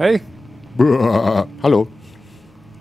Hey. Hallo.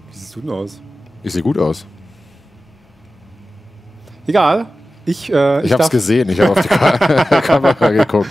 wie siehst du denn aus? Ich sehe gut aus. Egal. Ich, äh, Ich, habe es darf- gesehen. Ich habe auf die Ka Kamera geguckt.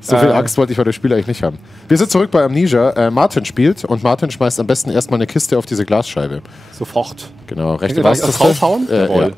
So viel Äh. Angst wollte ich bei dem Spiel eigentlich nicht haben. Wir sind zurück bei Amnesia. Äh, Martin spielt und Martin schmeißt am besten erstmal eine Kiste auf diese Glasscheibe. Sofort. Genau, rechte ich Maustaste. draufhauen? Äh, ja.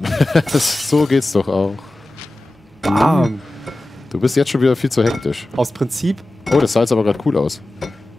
So geht's doch auch. Bam. Du bist jetzt schon wieder viel zu hektisch. Aus Prinzip. Oh, das sah jetzt aber gerade cool aus.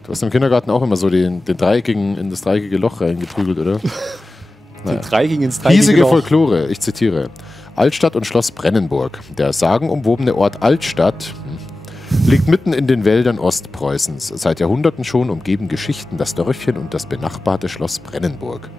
Du hast im Kindergarten auch immer so den, den dreieckigen, in das dreieckige Loch reingeprügelt, oder? Den Dreieckigen ins Dreieckige Riesige Loch. Folklore, ich zitiere. Altstadt und Schloss Brennenburg. Der sagenumwobene Ort Altstadt hm, liegt mitten in den Wäldern Ostpreußens. Seit Jahrhunderten schon umgeben Geschichten das Dörfchen und das benachbarte Schloss Brennenburg.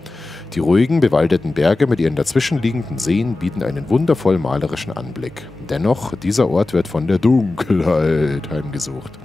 Die ruhigen, bewaldeten Berge mit ihren dazwischenliegenden Seen bieten einen wundervoll malerischen Anblick. Dennoch, dieser Ort wird von der Dunkelheit heimgesucht.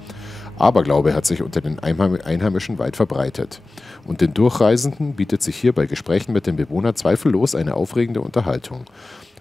Aberglaube hat sich unter den Einheim- Einheimischen weit verbreitet. Und den Durchreisenden bietet sich hier bei Gesprächen mit den Bewohnern zweifellos eine aufregende Unterhaltung.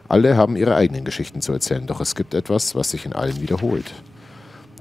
Alle haben ihre eigenen Geschichten zu erzählen, doch es gibt etwas, was sich in allen wiederholt.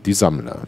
Die Sammler.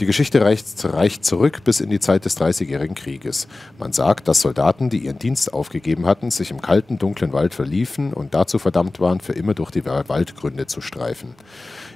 Die Geschichte reicht, reicht zurück bis in die Zeit des Dreißigjährigen Krieges. Man sagt, dass Soldaten, die ihren Dienst aufgegeben hatten, sich im kalten, dunklen Wald verliefen und dazu verdammt waren, für immer durch die Waldgründe zu streifen.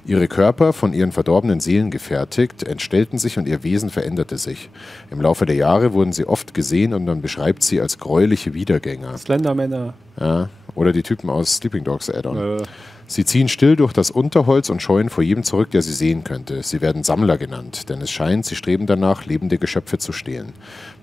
Ihre Körper, von ihren verdorbenen Seelen gefertigt, entstellten sich und ihr Wesen veränderte sich. Im Laufe der Jahre wurden sie oft gesehen und man beschreibt sie als gräuliche Wiedergänger. Slendermänner. Ja, oder die Typen aus Sleeping Dogs Add-on. Äh, Sie ziehen still durch das Unterholz und scheuen vor jedem zurück, der sie sehen könnte. Sie werden Sammler genannt, denn es scheint, sie streben danach, lebende Geschöpfe zu stehlen.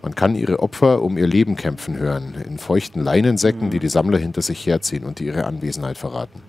Man kann ihre Opfer um ihr Leben kämpfen hören, in feuchten Leinensäcken, die die Sammler hinter sich herziehen und die ihre Anwesenheit verraten.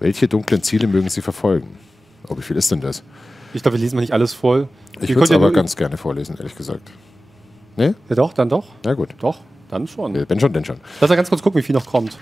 Welche dunklen Ziele mögen sie verfolgen? Oh, wie viel ist denn das? ich glaube, wir lesen mal nicht alles voll. Ich würde es ja aber ganz gerne vorlesen, ehrlich gesagt. Ne? Ja, doch, dann doch. Na gut. Doch, dann schon. Wenn schon, denn schon. Lass mal ganz kurz gucken, wie viel noch kommt.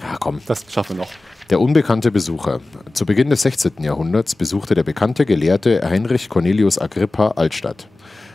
Ja, komm. Das schaffen wir noch. Der unbekannte Besucher. Zu Beginn des 16. Jahrhunderts besuchte der bekannte Gelehrte Heinrich Cornelius Agrippa Altstadt.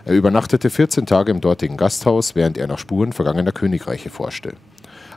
Er übernachtete 14 Tage im dortigen Gasthaus, während er nach Spuren vergangener Königreiche forschte.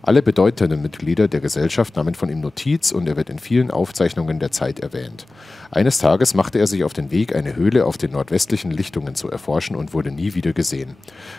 Alle bedeutenden Mitglieder der Gesellschaft nahmen von ihm Notiz und er wird in vielen Aufzeichnungen der Zeit erwähnt. Eines Tages machte er sich auf den Weg, eine Höhle auf den nordwestlichen Lichtungen zu erforschen und wurde nie wieder gesehen.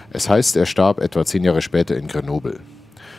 Es heißt, er starb etwa zehn Jahre später in Grenoble.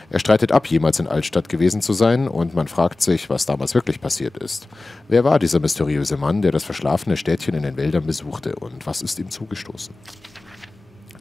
Er streitet ab, jemals in Altstadt gewesen zu sein, und man fragt sich, was damals wirklich passiert ist. Wer war dieser mysteriöse Mann, der das verschlafene Städtchen in den Wäldern besuchte, und was ist ihm zugestoßen?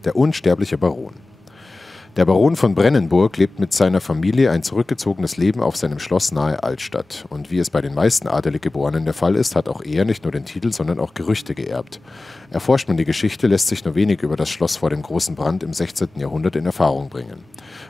Der unsterbliche Baron. Der Baron von Brennenburg lebt mit seiner Familie ein zurückgezogenes Leben auf seinem Schloss nahe Altstadt. Und wie es bei den meisten adelig Geborenen der Fall ist, hat auch er nicht nur den Titel, sondern auch Gerüchte geerbt. Erforscht man die Geschichte, lässt sich nur wenig über das Schloss vor dem großen Brand im 16. Jahrhundert in Erfahrung bringen.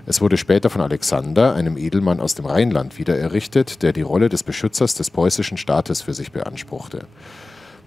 Es wurde später von Alexander, einem Edelmann aus dem Rheinland, wieder errichtet, der die Rolle des Beschützers des preußischen Staates für sich beanspruchte.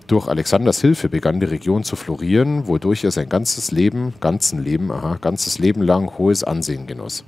Durch Alexanders Hilfe begann die Region zu florieren, wodurch er sein ganzes Leben, ganzen Leben, aha, ganzes Leben lang hohes Ansehen genoss.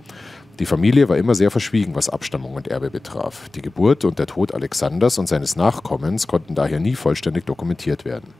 Die Familie war immer sehr verschwiegen, was Abstammung und Erbe betraf. Die Geburt und der Tod Alexanders und seines Nachkommens konnten daher nie vollständig dokumentiert werden.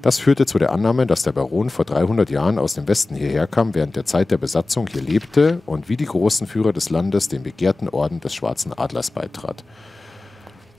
Das führte zu der Annahme, dass der Baron vor 300 Jahren aus dem Westen hierher kam, während der Zeit der Besatzung hier lebte und wie die großen Führer des Landes dem begehrten Orden des Schwarzen Adlers beitrat.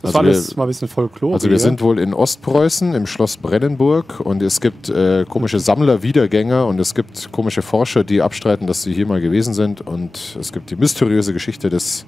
Das Also war alles wir- mal ein bisschen Folklore. Also wir hier. sind wohl in Ostpreußen im Schloss Brennenburg und es gibt äh, komische Sammler-Wiedergänger und es gibt komische Forscher, die abstreiten, dass sie hier mal gewesen sind und es gibt die mysteriöse Geschichte des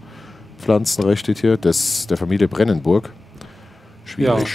Pflanzenrecht steht hier, des, der Familie Brennenburg. ja, Schwierig.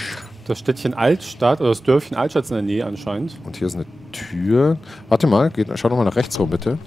das Städtchen Altstadt oder das Dörfchen Altstadt ist in der Nähe anscheinend. Und hier ist eine Tür. Warte mal, geht, schau noch mal nach rechts rum, bitte.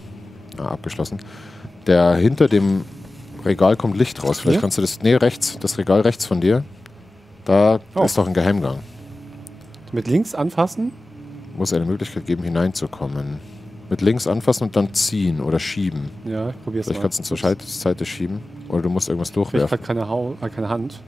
Ah, abgeschlossen. Der hinter dem Regal kommt Licht raus. Vielleicht Hier? kannst du das. Nee, rechts, das Regal rechts von dir. Da Oh. ist doch ein Geheimgang. Mit links anfassen. Muss eine Möglichkeit geben, hineinzukommen. Mit links anfassen und dann ziehen oder schieben. Ja, ich probiere es Vielleicht mal. kannst du zur Seite schieben. Oder du musst irgendwas Ich durchwerfen. habe keine, Hau äh, keine Hand.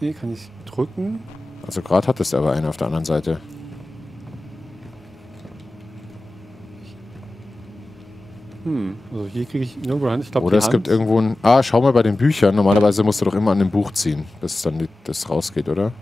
Hier kann ich drücken. Also gerade hattest du aber eine auf der anderen Seite. Hm, also hier kriege ich nirgendwo Hand. Ich glaube, Oder es gibt irgendwo ein. Ah, schau mal bei den Büchern. Normalerweise musst du doch immer an dem Buch ziehen, bis dann die, das rausgeht, oder?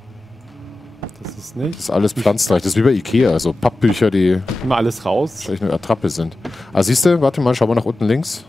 Das ist nicht. Das ist alles Pflanzenreich. Das ist wie bei Ikea, also Pappbücher, die Immer alles raus. vielleicht eine Attrappe sind. Ah, siehst du, warte mal, schau mal nach unten links.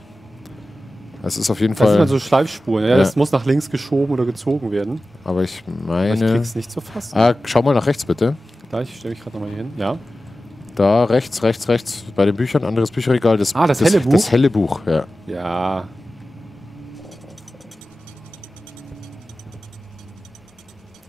Es ist auf jeden Das sind Fall. dann so Schleifspuren. Ja, Ja. das muss nach links geschoben oder gezogen werden. aber ich Aber ich meine. krieg's nicht zu fassen. Ah, schau mal nach rechts bitte. Gleich stelle ich gerade nochmal hier hin. Ja. Da rechts, rechts, rechts, bei den Büchern, anderes Bücherregal. Das, Ah, das helle Buch? Das helle Buch, ja. Ja.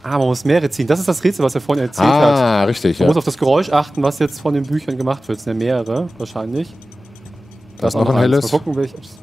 Ah, man muss mehrere ziehen. Das ist das Rätsel, was er vorhin erzählt hat. Ah, richtig, Man ja. muss auf das Geräusch achten, was jetzt von den Büchern gemacht wird. Es sind ja mehrere, wahrscheinlich. Da ist noch ein eins. helles. Mal gucken, welches.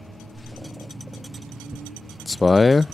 Zwei.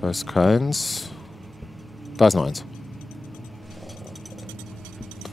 Da ist keins. Da ist noch eins.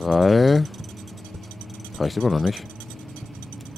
Drei. Reicht immer noch nicht.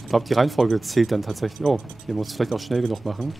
Ich glaube, die Reihenfolge zählt dann tatsächlich. Oh, hier muss es vielleicht auch schnell genug machen.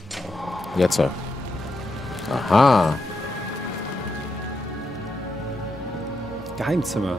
Jetzt. ja. Aha. Geheimzimmer.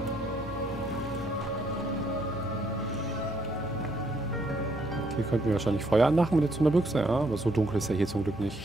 Hier könnten wir wahrscheinlich Feuer anmachen mit der Zunderbüchse, ja, aber so dunkel ist ja hier zum Glück nicht.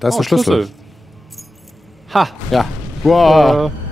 Da ist Oh, der Schlüssel. Ha! Ja. Wow. Äh,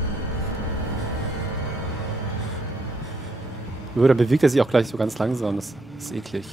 Nur, dann bewegt er sich auch gleich so ganz langsam. Das ist eklig.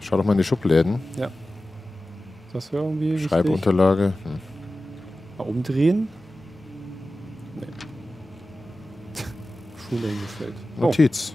Schau doch mal in die Schubläden. Das wäre irgendwie. Schreibunterlage. Hm. Mal umdrehen. Nee. Schule hingestellt. Oh. Notiz.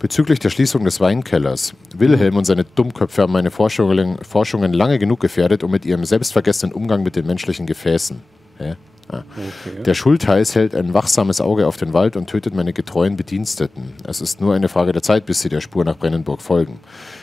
Bezüglich der Schließung des Weinkellers. Wilhelm und seine Dummköpfe haben meine Forschungen, Forschungen lange genug gefährdet, um mit ihrem selbstvergessenen Umgang mit den menschlichen Gefäßen. Hä? Okay. Der Schultheiß hält ein wachsames Auge auf den Wald und tötet meine getreuen Bediensteten. Es ist nur eine Frage der Zeit, bis sie der Spur nach Brennenburg folgen.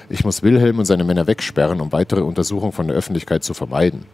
Ich muss Wilhelm und seine Männer wegsperren, um weitere Untersuchungen von der Öffentlichkeit zu vermeiden.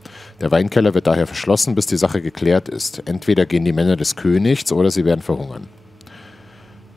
Der Weinkeller wird daher verschlossen, bis die Sache geklärt ist. Entweder gehen die Männer des Königs oder sie werden verhungern.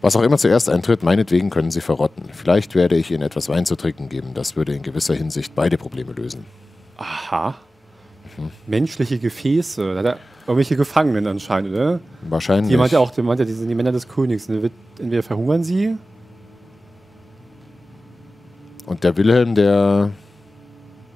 Was auch immer zuerst eintritt, meinetwegen können sie verrotten. Vielleicht werde ich ihnen etwas Wein zu trinken geben. Das würde in gewisser Hinsicht beide Probleme lösen. Aha. Menschliche Gefäße. Da hat er irgendwelche Gefangenen anscheinend, oder? Wahrscheinlich. Die meint ja auch, die meint ja, die sind die Männer des Königs. Ne? Entweder verhungern sie. Und der Wilhelm, der.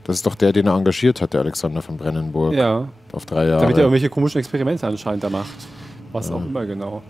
Das ist doch der, den er engagiert hat, der Alexander von Brennenburg. Ja. Auf drei Jahre. Damit er irgendwelche komischen Experimente anscheinend da macht. Was auch immer genau.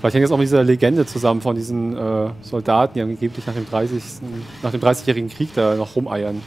Vielleicht hängt das auch mit dieser Legende zusammen von diesen äh, Soldaten, die angeblich nach dem 30. nach dem 30-jährigen Krieg da noch rumeiern.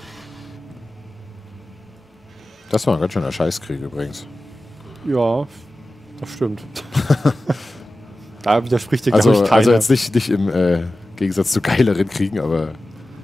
Das war ein ganz schöner Scheißkrieg übrigens. Ja, das stimmt. da widerspricht dir, Also, glaube ich, keiner. also jetzt nicht, nicht im äh, Gegensatz zu geileren Kriegen, aber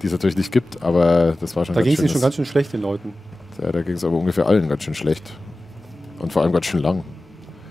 die es natürlich nicht gibt, aber das war schon da ging es schon ganz schön schlecht, den Leuten. Ja, da ging es aber ungefähr allen ganz schön schlecht. Und vor allem ganz schön lang.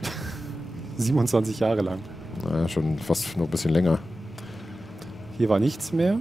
27 Jahre lang. Naja, schon fast noch ein bisschen länger. Hier war nichts mehr.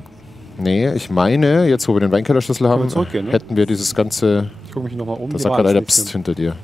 Nee, ich meine, jetzt wo wir den Weinkellerschlüssel haben, ne? hätten wir dieses ganze. Ich gucke mich nochmal um. Da Hier sagt gerade einer Psst hinter dir.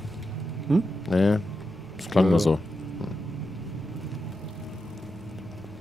Hm? Nee, das klang Äh, nur so. mehr.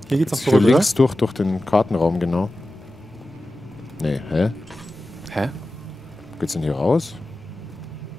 Hier geht's noch Jetzt hier zurück, links durch, durch den Kartenraum, genau. Nee, hä? Hä? Geht's denn hier raus?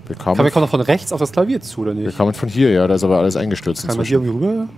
Wir kamen, Kann wir kommen noch von rechts auf das Klavier zu, oder wir nicht? kamen von hier, ja, da ist aber alles eingestürzt Kann man hier inzwischen. irgendwie rüber?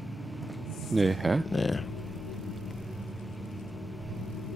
Nee, hä? Nee.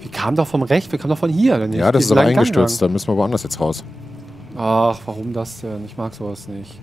Wir kamen doch vom Recht, wir kamen doch von hier, oder nicht? Ja, das ist aber eingestürzt, da müssen wir woanders jetzt raus. Ach, warum das denn? Ich mag sowas nicht.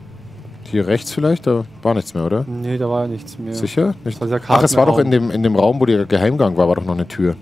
Hier rechts vielleicht, da war nichts mehr, oder? Nee, da war ja nichts mehr. Sicher? Nicht? Dieser Ach, es war doch in dem, in dem Raum, wo der Geheimgang war, war doch noch eine Tür.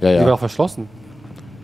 Ja, Die war ja. auch verschlossen.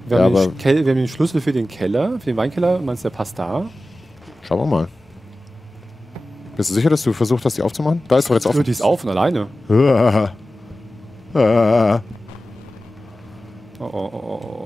Wir, Ja, haben den wir haben den Schlüssel für den Keller, für den Weinkeller. Meinst du, der passt da? Schauen wir mal. Bist du sicher, dass du versucht hast, die aufzumachen? Da ist doch jetzt offen. die ist auf und alleine. Ah. Oh, oh, oh, oh, oh.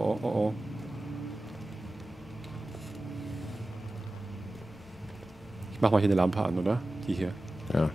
Ich mach mal hier eine Lampe an, oder? Die hier. Ja.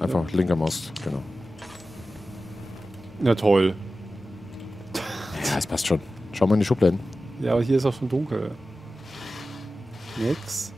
Einfach linker Maus, genau. Na toll. Ja, das passt schon. Schau mal in die Schubladen. Ja, aber hier ist auch schon dunkel. Nix.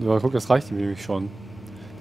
Ja, guck, das reicht ihm nämlich schon.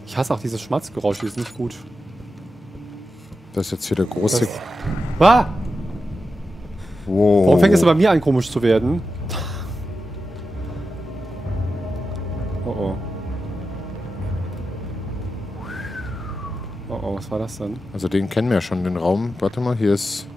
Ich hasse auch dieses Schmatzgeräusch, die ist nicht gut. Das ist jetzt hier der große. Das- Ah! Wow. Warum fängt es bei mir an, komisch zu werden? Oh oh. Oh oh, was war das denn? Also den kennen wir ja schon, den Raum. Warte mal, hier ist.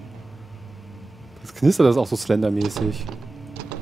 Das knistert das auch so slendermäßig.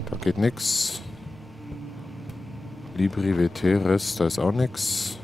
Da geht nix. Libri Veteris, da ist auch nix.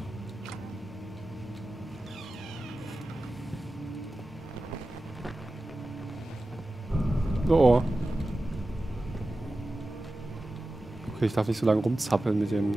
Oh. Okay, ich darf nicht so lange rumzappeln mit dem.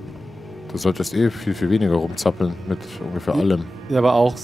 Du solltest eh viel, viel weniger rumzappeln mit ungefähr Ja. allem. Ja, aber auch.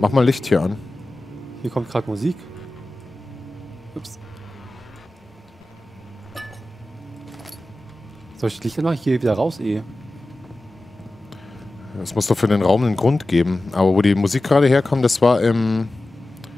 Mach mal Licht hier an. Hier kommt gerade Musik. Ups. Soll ich das Licht anmachen? Ich gehe wieder raus, eh. Es muss doch für den Raum einen Grund geben. Aber wo die Musik gerade herkam, das war im,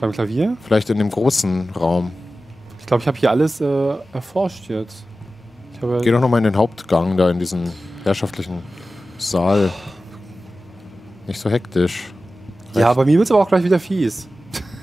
Beim Klavier? vielleicht in dem großen Raum. Ich glaube, ich habe hier alles äh, erforscht jetzt. Geh doch nochmal in den Hauptgang, da in diesen herrschaftlichen Saal. Nicht so hektisch. ja, bei mir wird es aber auch gleich wieder fies.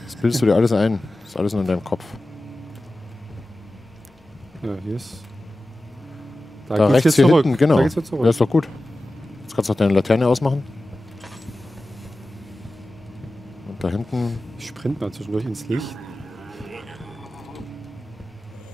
Das bildest du dir alles ein. Das ist alles nur in deinem Kopf. Ja, hier ist. Da, Da, rechts hier zurück. hinten, genau. Da geht's wieder Ja, zurück. ist doch gut. Jetzt kannst du auch deine Laterne ausmachen. Und da hinten. Ich sprint mal zwischendurch ins Licht.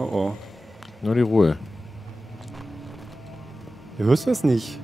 Oh oh. Nur die Ruhe. Hier hörst du es nicht.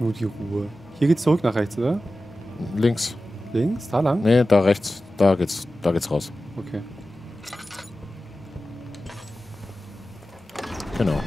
Nur die Ruhe. Hier geht's zurück nach rechts, oder? Links. Links? Da lang? Nee, da rechts. Da geht's, da geht's raus. Okay. Genau.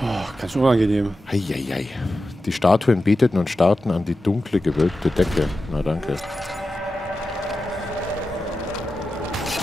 Oh, ganz unangenehm. Eieiei. Die Statuen beteten und starrten an die dunkle, gewölbte Decke. Na danke.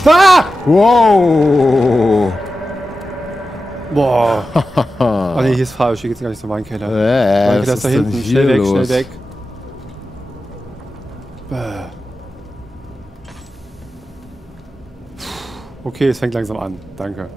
Ah! Wow! Boah. Ah nee, hier ist falsch. Hier geht's gar nicht zum Weinkeller. Äh, Weinkeller ist da hinten. Schnell weg, schnell weg. Okay, es fängt langsam an. Danke.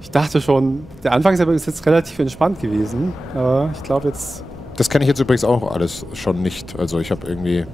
Ich dachte schon, der Anfang ist jetzt relativ entspannt gewesen. Aber ich glaube jetzt. Das kenne ich jetzt übrigens auch alles schon nicht. Also ich habe irgendwie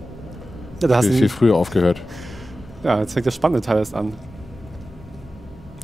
Ja, viel, viel früher aufgehört. Ja, jetzt fängt der spannende Teil erst an.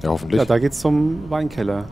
Ja, hoffentlich. Ja, da geht's zum Weinkeller.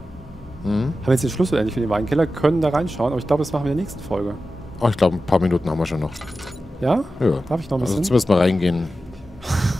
mhm. Haben wir jetzt den Schlüssel endlich für den Weinkeller, können da reinschauen, aber ich glaube, das machen wir in der nächsten Folge. Oh, ich glaube, ein paar Minuten haben wir schon noch. Ja? Ja. Darf ich noch ein Also bisschen? zumindest mal reingehen.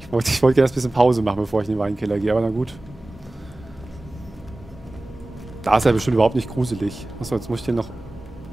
Ich wollte, ich wollte erst ein bisschen Pause machen, bevor ich in den Weinkeller gehe, aber na gut. Da ist er bestimmt überhaupt nicht gruselig. Achso, jetzt muss ich den noch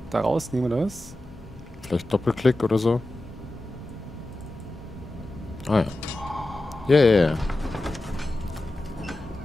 da rausnehmen, oder was? Vielleicht Doppelklick oder so. Ah ja. Ja, ja, ja.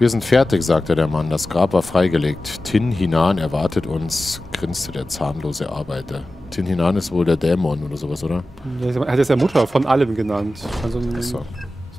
Wir sind fertig, sagte der Mann. Das Grab war freigelegt. Tin Hinan erwartet uns, grinste der zahnlose Arbeiter. Tin Hinan ist wohl der Dämon oder sowas, oder? Er hat jetzt ja Mutter von allem genannt. Scheint so, ein, so so.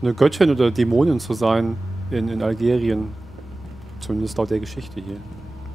eine Göttin oder Dämonin zu sein in, in Algerien. Zumindest laut der Geschichte hier.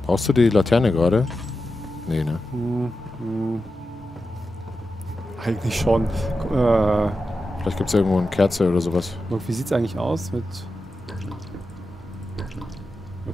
Brauchst du die Laterne gerade? Nee, ne? Hm, hm. Eigentlich schon. Äh, Vielleicht gibt es irgendwo eine Kerze oder sowas. wie sieht es eigentlich aus mit.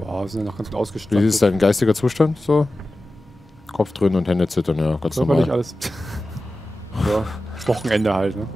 Ja, wir sind ja noch ganz gut Wie ausgestattet. ist dein geistiger Zustand so? Kopf drin und Hände zittern, ja, ganz Körperlich normal. alles. ja, Wochenende halt, ne?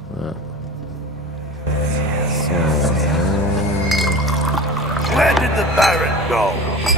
Where did the Baron go?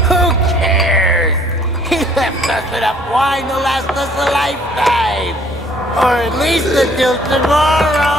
Who cares? He left us enough wine to last us a lifetime. Or at least until tomorrow.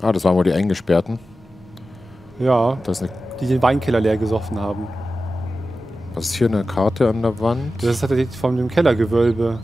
Ah, das waren wohl die Eingesperrten. Ja, ist die den Weinkeller leer gesoffen haben. was ist hier eine Karte an der Wand? Das hat er von dem Kellergewölbe.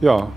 Ja.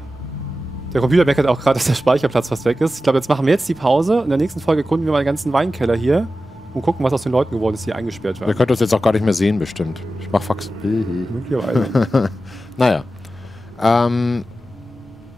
Der Computer meckert auch gerade, dass der Speicherplatz fast weg ist. Ich glaube, jetzt machen wir jetzt die Pause. In der nächsten Folge erkunden wir mal den ganzen Weinkeller hier und gucken, was aus den Leuten geworden ist, die eingesperrt Ihr waren. könnt uns jetzt auch gar nicht mehr sehen, bestimmt. Ich mach Fax. Möglicherweise. Naja. Ähm,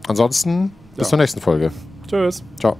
ansonsten bis Ja. zur nächsten Folge. Tschüss. Ciao.